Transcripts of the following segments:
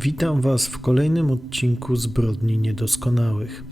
Witam Was w kolejnym odcinku Zbrodni Niedoskonałych.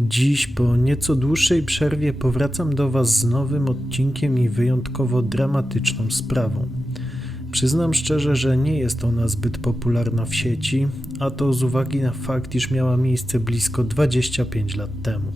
Dziś, po nieco dłuższej przerwie, powracam do Was z nowym odcinkiem i wyjątkowo dramatyczną sprawą. Przyznam szczerze, że nie jest ona zbyt popularna w sieci, a to z uwagi na fakt, iż miała miejsce blisko 25 lat temu.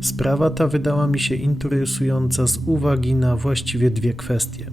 Sprawa ta wydała mi się interesująca z uwagi na właściwie dwie kwestie.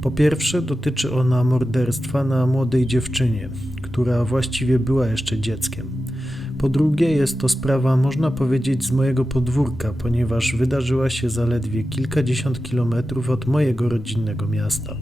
Po pierwsze, dotyczy ona morderstwa na młodej dziewczynie, która właściwie była jeszcze dzieckiem. Po drugie, jest to sprawa, można powiedzieć, z mojego podwórka, ponieważ wydarzyła się zaledwie kilkadziesiąt kilometrów od mojego rodzinnego miasta.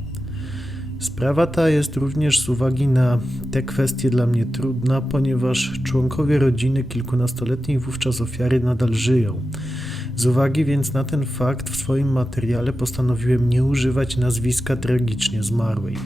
Sprawa ta jest również z uwagi na te kwestie dla mnie trudna, ponieważ członkowie rodziny kilkunastoletniej wówczas ofiary nadal żyją. Z uwagi więc na ten fakt w swoim materiale postanowiłem nie używać nazwiska tragicznie zmarłej.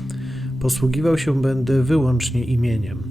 Posługiwał się będę wyłącznie imieniem.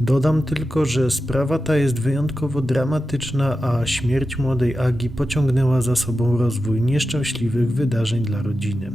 Dodam tylko, że sprawa ta jest wyjątkowo dramatyczna, a śmierć młodej Agi pociągnęła za sobą rozwój nieszczęśliwych wydarzeń dla rodziny.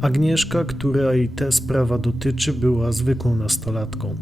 Agnieszka, której ta sprawa dotyczy, była zwykłą nastolatką.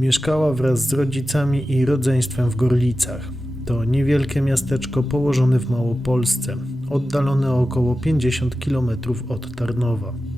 Mieszkała wraz z rodzicami i rodzeństwem w Gorlicach. To niewielkie miasteczko położone w Małopolsce, oddalone o około 50 km od Tarnowa.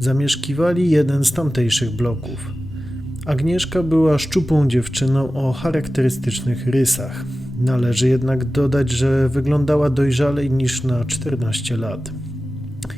Zamieszkiwali jeden z tamtejszych bloków. Agnieszka była szczupłą dziewczyną o charakterystycznych rysach. Należy jednak dodać, że wyglądała dojrzalej niż na 14 lat.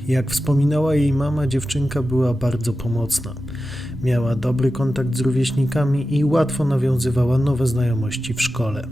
Jak wspominała jej mama, dziewczynka była bardzo pomocna. Miała dobry kontakt z rówieśnikami i łatwo nawiązywała nowe znajomości w szkole.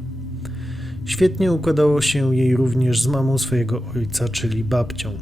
Świetnie układało się jej również z mamą swojego ojca, czyli babcią,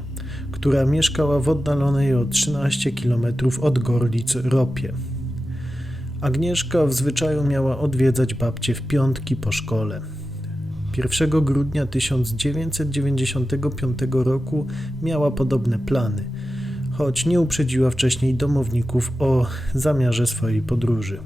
która mieszkała w oddalonej o 13 km od Gorlic Ropie. Agnieszka w zwyczaju miała odwiedzać babcię w piątki po szkole. 1 grudnia 1995 roku miała podobne plany, choć nie uprzedziła wcześniej domowników o zamiarze swojej podróży.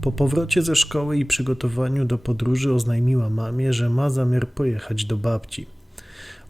Po powrocie ze szkoły i przygotowaniu do podróży oznajmiła mamie, że ma zamiar pojechać do babci.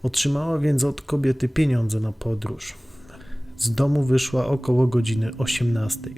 Otrzymała więc od kobiety pieniądze na podróż. Z domu wyszła około godziny 18.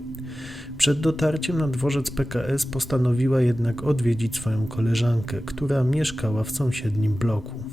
Przed dotarciem na dworzec PKS postanowiła jednak odwiedzić swoją koleżankę, która mieszkała w sąsiednim bloku.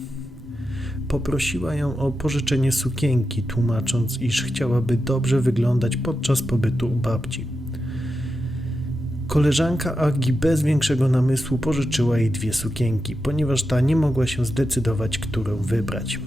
Poprosiła ją o pożyczenie sukienki, tłumacząc, iż chciałaby dobrze wyglądać podczas pobytu u babci. Koleżanka Agi bez większego namysłu pożyczyła jej dwie sukienki, ponieważ ta nie mogła się zdecydować, którą wybrać.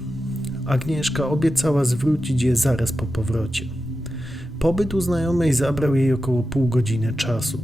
Agnieszka obiecała zwrócić je zaraz po powrocie. Pobyt u znajomej zabrał jej około pół godziny czasu.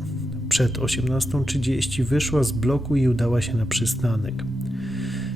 Przed 18.30 wyszła z bloku i udała się na przystanek.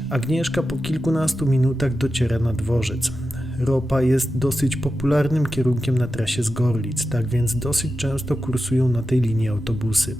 Agnieszka po kilkunastu minutach dociera na dworzec. Ropa jest dosyć popularnym kierunkiem na trasie z Gorlic, tak więc dosyć często kursują na tej linii autobusy.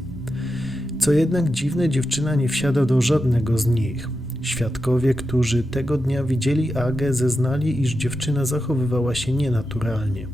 Co jednak dziwne, dziewczyna nie wsiada do żadnego z nich. Świadkowie, którzy tego dnia widzieli Agę, zeznali, iż dziewczyna zachowywała się nienaturalnie.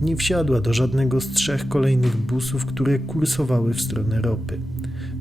Nie wsiadła do żadnego z trzech kolejnych busów, które kursowały w stronę ropy.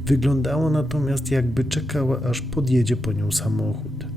Wyglądało natomiast, jakby czekała, aż podjedzie po nią samochód.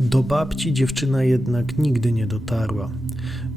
Do babci dziewczyna jednak nigdy nie dotarła.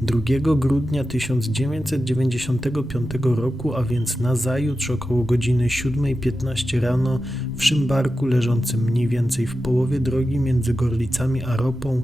2 grudnia 1995 roku, a więc nazajutrz około godziny 7.15 rano w Szymbarku leżącym mniej więcej w połowie drogi między Gorlicami a Ropą,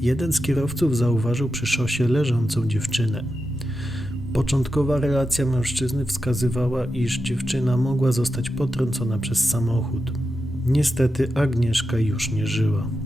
jeden z kierowców zauważył przy szosie leżącą dziewczynę. Początkowa relacja mężczyzny wskazywała, iż dziewczyna mogła zostać potrącona przez samochód. Niestety Agnieszka już nie żyła.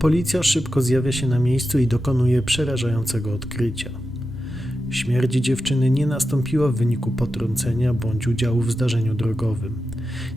Policja szybko zjawia się na miejscu i dokonuje przerażającego odkrycia. Śmierć dziewczyny nie nastąpiła w wyniku potrącenia bądź udziału w zdarzeniu drogowym.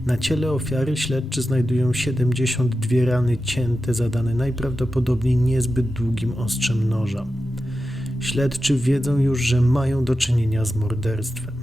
Na ciele ofiary śledczy znajdują 72 rany cięte, zadane najprawdopodobniej niezbyt długim ostrzem noża. Śledczy wiedzą już, że mają do czynienia z morderstwem.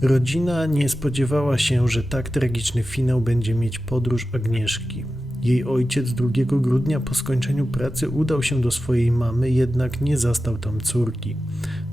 Rodzina nie spodziewała się, że tak tragiczny finał będzie mieć podróż Agnieszki. Jej ojciec 2 grudnia po skończeniu pracy udał się do swojej mamy, jednak nie zastał tam córki.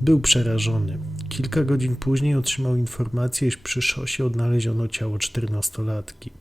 Był przerażony. Kilka godzin później otrzymał informację, iż przy szosie odnaleziono ciało czternastolatki.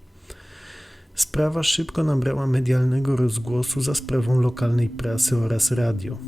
Sprawa szybko nabrała medialnego rozgłosu za sprawą lokalnej prasy oraz radio.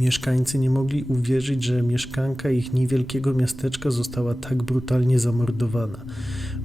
Mieszkańcy nie mogli uwierzyć, że mieszkanka ich niewielkiego miasteczka została tak brutalnie zamordowana.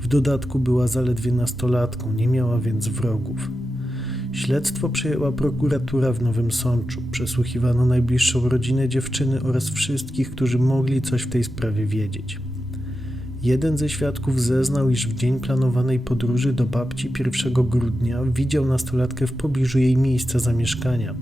W dodatku była zaledwie nastolatką, nie miała więc wrogów. Śledztwo przejęła prokuratura w Nowym Sączu. Przesłuchiwano najbliższą rodzinę dziewczyny oraz wszystkich, którzy mogli coś w tej sprawie wiedzieć. Jeden ze świadków zeznał, iż w dzień planowanej podróży do babci 1 grudnia widział nastolatkę w pobliżu jej miejsca zamieszkania,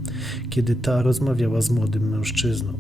kiedy ta rozmawiała z młodym mężczyzną.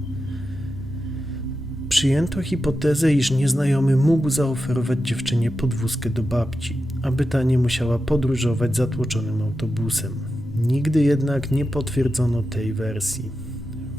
Przyjęto hipotezę, iż nieznajomy mógł zaoferować dziewczynie podwózkę do babci, aby ta nie musiała podróżować zatłoczonym autobusem. Nigdy jednak nie potwierdzono tej wersji.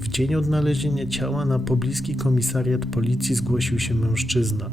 W dzień odnalezienia ciała na pobliski komisariat policji zgłosił się mężczyzna,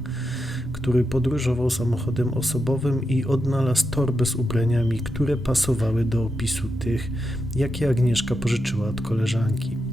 który podróżował samochodem osobowym i odnalazł torbę z ubraniami, które pasowały do opisu tych, jakie Agnieszka pożyczyła od koleżanki.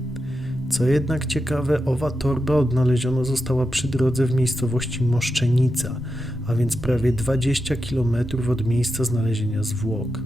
Co jednak ciekawe, owa torba odnaleziona została przy drodze w miejscowości Moszczenica, a więc prawie 20 km od miejsca znalezienia zwłok.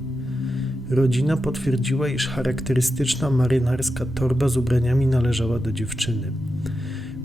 Rodzina potwierdziła, iż charakterystyczna marynarska torba z ubraniami należała do dziewczyny.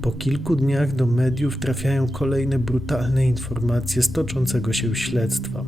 Po kilku dniach do mediów trafiają kolejne brutalne informacje z toczącego się śledztwa.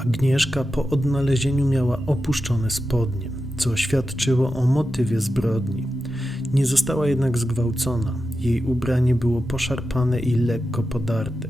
Agnieszka po odnalezieniu miała opuszczone spodnie, co świadczyło o motywie zbrodni. Nie została jednak zgwałcona. Jej ubranie było poszarpane i lekko podarte.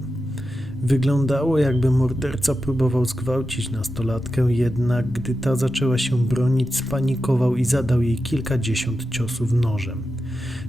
Wyglądało, jakby morderca próbował zgwałcić nastolatkę, jednak gdy ta zaczęła się bronić, spanikował i zadał jej kilkadziesiąt ciosów nożem.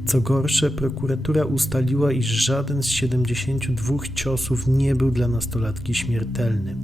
Co gorsze, prokuratura ustaliła, iż żaden z 72 ciosów nie był dla nastolatki śmiertelny.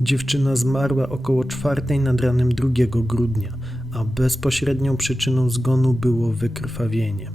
Dziewczyna zmarła około czwartej nad ranem 2 grudnia, a bezpośrednią przyczyną zgonu było wykrwawienie.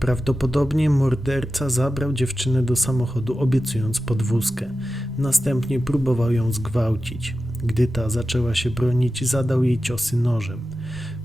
Prawdopodobnie morderca zabrał dziewczynę do samochodu, obiecując podwózkę. Następnie próbował ją zgwałcić. Gdy ta zaczęła się bronić, zadał jej ciosy nożem.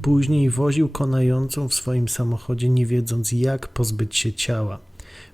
Później woził konającą w swoim samochodzie, nie wiedząc jak pozbyć się ciała.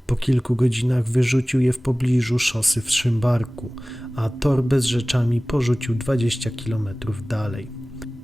Po kilku godzinach wyrzucił je w pobliżu szosy w Szymbarku, a torbę z rzeczami porzucił 20 kilometrów dalej.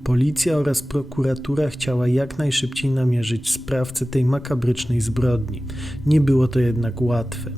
Policja oraz prokuratura chciała jak najszybciej namierzyć sprawcę tej makabrycznej zbrodni. Nie było to jednak łatwe.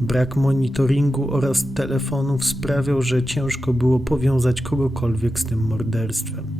Brak monitoringu oraz telefonów sprawiał, że ciężko było powiązać kogokolwiek z tym morderstwem.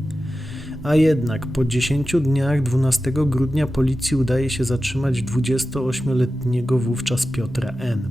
A jednak po 10 dniach 12 grudnia policji udaje się zatrzymać 28-letniego wówczas Piotra N.,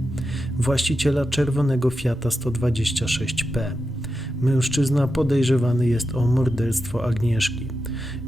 właściciela czerwonego Fiata 126P. Mężczyzna podejrzewany jest o morderstwo Agnieszki.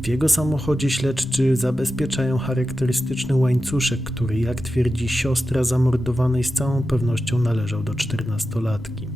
W jego samochodzie śledczy zabezpieczają charakterystyczny łańcuszek, który, jak twierdzi siostra zamordowanej, z całą pewnością należał do czternastolatki.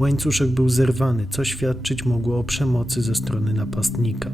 Łańcuszek był zerwany, co świadczyć mogło o przemocy ze strony napastnika.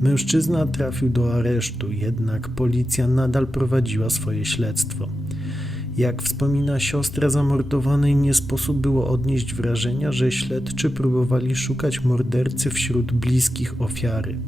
Mężczyzna trafił do aresztu, jednak policja nadal prowadziła swoje śledztwo. Jak wspomina siostra zamordowanej, nie sposób było odnieść wrażenia, że śledczy próbowali szukać mordercy wśród bliskich ofiary.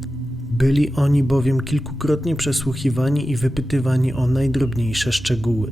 Byli oni bowiem kilkukrotnie przesłuchiwani i wypytywani o najdrobniejsze szczegóły.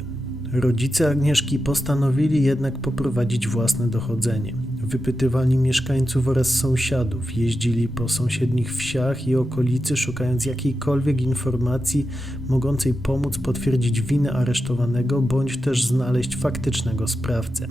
Rodzice Agnieszki postanowili jednak poprowadzić własne dochodzenie. Wypytywali mieszkańców oraz sąsiadów, jeździli po sąsiednich wsiach i okolicy, szukając jakiejkolwiek informacji mogącej pomóc potwierdzić winę aresztowanego bądź też znaleźć faktycznego sprawcę.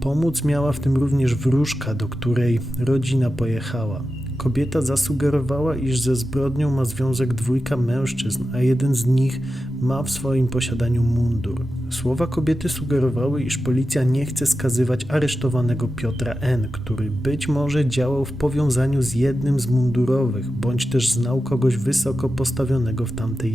Pomóc miała w tym również wróżka, do której rodzina pojechała. Kobieta zasugerowała, iż ze zbrodnią ma związek dwójka mężczyzn, a jeden z nich ma w swoim posiadaniu mundur. Słowa kobiety sugerowały, iż policja nie chce skazywać aresztowanego Piotra N., który być może działał w powiązaniu z jednym z mundurowych, bądź też znał kogoś wysoko postawionego w tamtej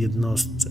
jednostce.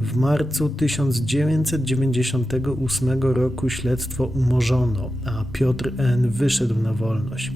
W marcu 1998 roku śledztwo umorzono, a Piotr N. wyszedł na wolność.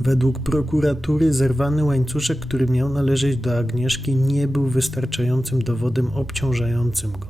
Według prokuratury zerwany łańcuszek, który miał należeć do Agnieszki, nie był wystarczającym dowodem obciążającym go.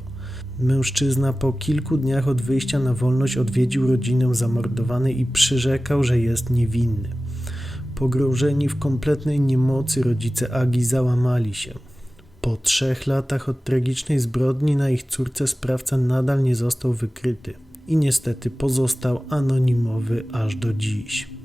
Mężczyzna po kilku dniach od wyjścia na wolność odwiedził rodzinę zamordowanej i przyrzekał, że jest niewinny. Pogrążeni w kompletnej niemocy rodzice Agi załamali się. Po trzech latach od tragicznej zbrodni na ich córce sprawca nadal nie został wykryty i niestety pozostał anonimowy aż do dziś.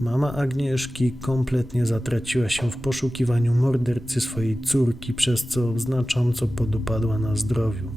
Mama Agnieszki kompletnie zatraciła się w poszukiwaniu mordercy swojej córki, przez co znacząco podupadła na zdrowiu.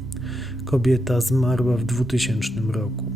Kobieta zmarła w 2000 roku.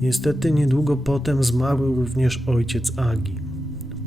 Niestety niedługo potem zmarł również ojciec Agi.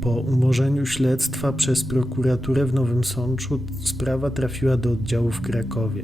Po umorzeniu śledztwa przez prokuraturę w Nowym Sączu sprawa trafiła do oddziału w Krakowie.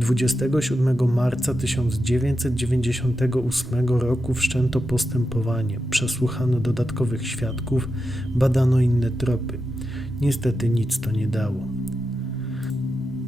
27 marca 1998 roku wszczęto postępowanie, przesłuchano dodatkowych świadków, badano inne tropy. Niestety nic to nie dało.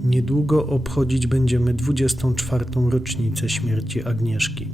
Niedługo obchodzić będziemy 24. rocznicę śmierci Agnieszki.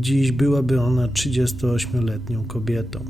Dziś byłaby ona 38-letnią kobietą.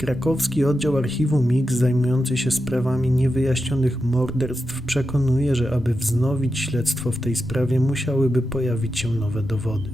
Krakowski oddział archiwum MIG zajmujący się sprawami niewyjaśnionych morderstw przekonuje, że aby wznowić śledztwo w tej sprawie musiałyby pojawić się nowe dowody.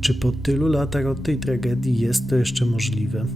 Czy po tylu latach od tej tragedii jest to jeszcze możliwe?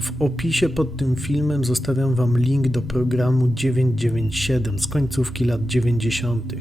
W opisie pod tym filmem zostawiam Wam link do programu 997 z końcówki lat 90.,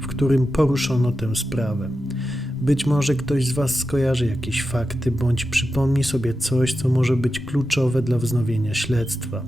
w którym poruszono tę sprawę. Być może ktoś z Was skojarzy jakieś fakty, bądź przypomni sobie coś, co może być kluczowe dla wznowienia śledztwa.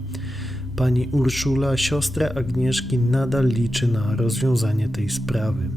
Pani Urszula, siostra Agnieszki, nadal liczy na rozwiązanie tej sprawy.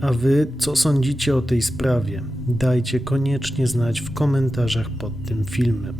A Wy, co sądzicie o tej sprawie? Dajcie koniecznie znać w komentarzach pod tym filmem.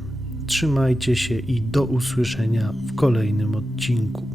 Trzymajcie się i do usłyszenia w kolejnym odcinku.